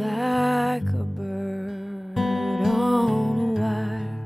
like a bird on a wire,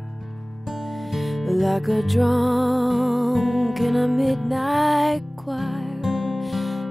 like a drunk in a midnight choir.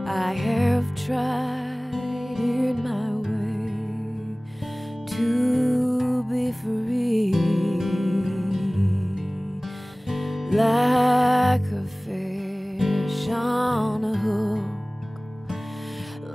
I have tried in my way to be free, like a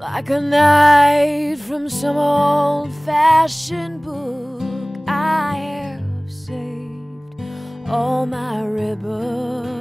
like a knight from some old fashioned book. I have saved all my ribbons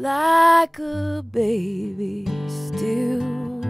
Like a baby stillborn,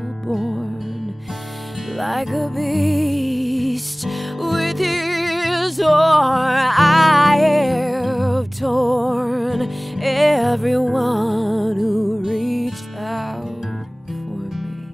like a beast with his horn, I have torn everyone who reached out for me.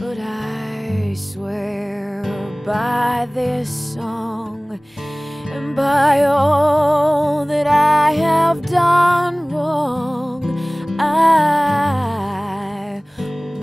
But I swear by this song and by all I have done wrong, I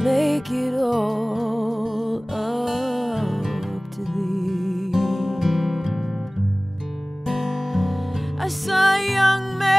make it all up to thee. I saw a young man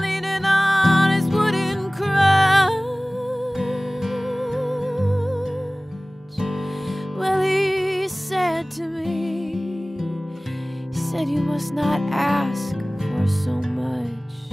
leaning on his wooden crutch. Well, he said to me, said, You must not ask for so much.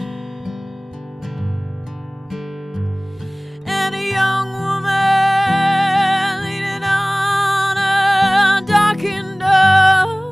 And a young woman leaning on a darkened door.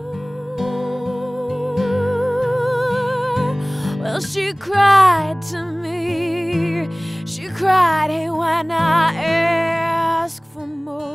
Well, she cried to me. She cried, Hey, why not ask for more?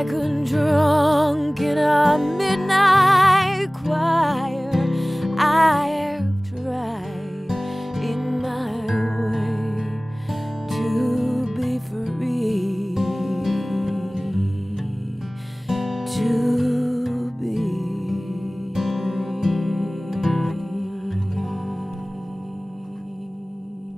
Like a drunk in a midnight choir.